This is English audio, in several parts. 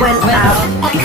went out. He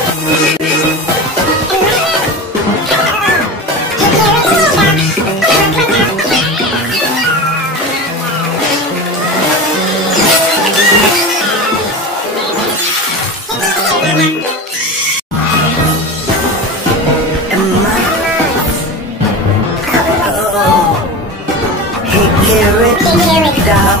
carried dog.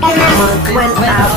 Monk went out.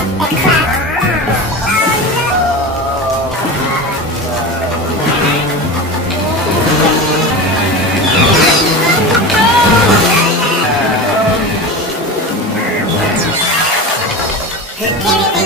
He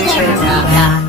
carried dog.